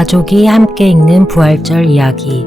가족이 함께 읽는 부활절 이야기.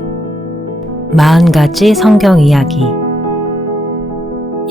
40가지 성경 이야기.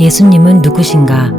예수님은 누구신가?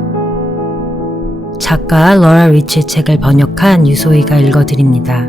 작가 러라 리치 책을 번역한 유소희가 읽어드립니다.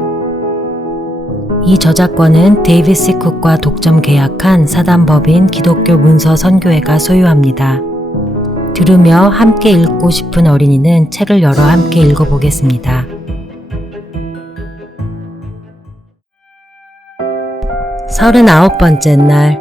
이 저작권은 데이비스 쿡과 독점 계약한 사단법인 기독교 문서 선교회가 소유합니다. 들으며 함께 읽고 싶은 어린이는 책을 열어 함께 읽어보겠습니다. 서른아홉 번째 날,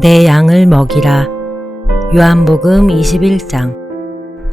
내 양을 먹이라. 요한복음 21장.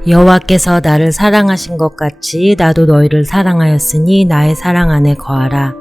여호와께서 나를 사랑하신 것 같이 나도 너희를 사랑하였으니 나의 사랑 안에 거하라.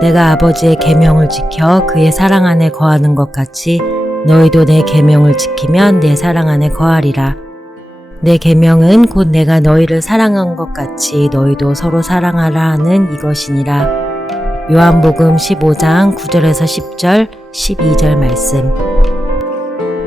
내가 아버지의 계명을 지켜 그의 사랑 안에 거하는 것 같이 너희도 내 계명을 지키면 내 사랑 안에 거하리라. 내 계명은 곧 내가 너희를 사랑한 것 같이 너희도 서로 사랑하라 하는 이것이니라. 요한복음 15장 9절에서 10절, 12절 말씀.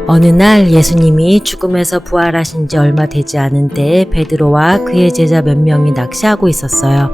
어느 날 예수님이 죽음에서 부활하신 지 얼마 되지 않은 때에 베드로와 그의 제자 몇 명이 낚시하고 있었어요.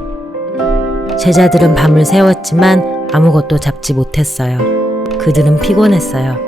제자들은 밤을 새웠지만 아무것도 잡지 못했어요. 그들은 피곤했어요.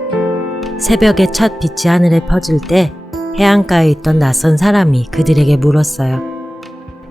새벽에 첫 빛이 하늘에 퍼질 때 해안가에 있던 낯선 사람이 그들에게 물었어요.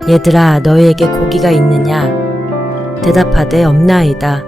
얘들아, 너희에게 고기가 있느냐? 대답하되 없나이다.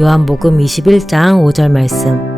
요한복음 21장 5절 말씀.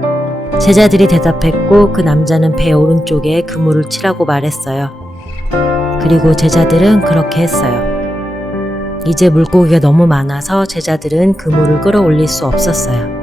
제자들이 대답했고 그 남자는 배 오른쪽에 그물을 치라고 말했어요. 그리고 제자들은 그렇게 했어요. 이제 물고기가 너무 많아서 제자들은 그물을 끌어올릴 수 없었어요.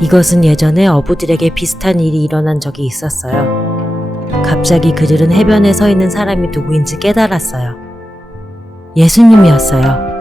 이것은 예전에 어부들에게 비슷한 일이 일어난 적이 있었어요. 갑자기 그들은 해변에 서 있는 사람이 누구인지 깨달았어요. 예수님이었어요.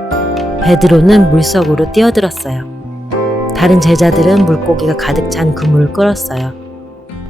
베드로는 물속으로 뛰어들었어요. 다른 제자들은 물고기가 가득 찬 그물을 끌었어요.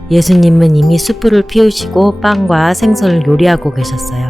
예수님은 이미 숯불을 피우시고 빵과 생선을 요리하고 계셨어요.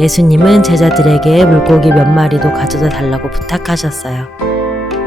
예수님은 제자들에게 물고기 몇 마리도 가져다 달라고 부탁하셨어요.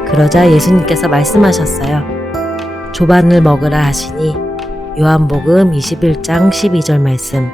그러자 예수님께서 말씀하셨어요. 조반을 먹으라 하시니 요한복음 21장 12절 말씀.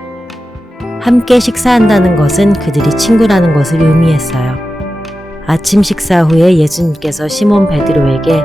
함께 식사한다는 것은 그들이 친구라는 것을 의미했어요. 아침 식사 후에 예수님께서 시몬 베드로에게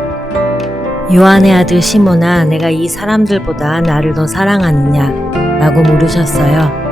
요한의 아들 시몬아 내가 이 사람들보다 나를 더 사랑하느냐 라고 물으셨어요.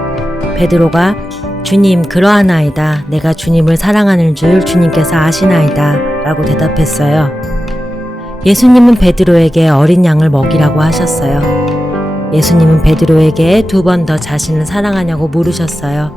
베드로가 주님 그러하나이다 내가 주님을 사랑하는 줄 주님께서 아시나이다 라고 대답했어요. 예수님은 베드로에게 어린 양을 먹이라고 하셨어요. 예수님은 베드로에게 두 번 더 자신을 사랑하냐고 물으셨어요.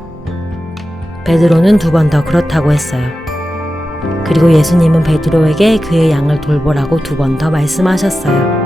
베드로는 두 번 더 그렇다고 했어요. 그리고 예수님은 베드로에게 그의 양을 돌보라고 두 번 더 말씀하셨어요.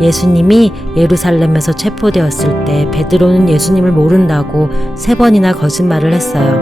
예수님이 예루살렘에서 체포되었을 때 베드로는 예수님을 모른다고 세 번이나 거짓말을 했어요.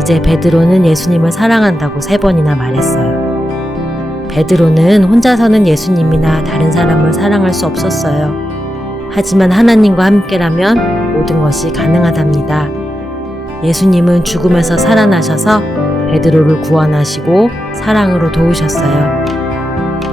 이제 베드로는 예수님을 사랑한다고 세 번이나 말했어요. 베드로는 혼자서는 예수님이나 다른 사람을 사랑할 수 없었어요. 하지만 하나님과 함께라면 모든 것이 가능하답니다. 예수님은 죽음에서 살아나셔서 베드로를 구원하시고 사랑으로 도우셨어요.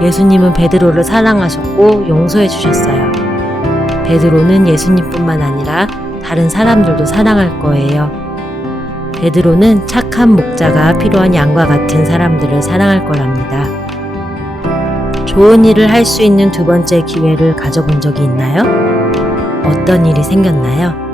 예수님은 베드로를 사랑하셨고 용서해 주셨어요. 베드로는 예수님뿐만 아니라 다른 사람들도 사랑할 거예요. 베드로는 착한 목자가 필요한 양과 같은 사람들을 사랑할 거랍니다. 좋은 일을 할 수 있는 두 번째 기회를 가져본 적이 있나요? 어떤 일이 생겼나요?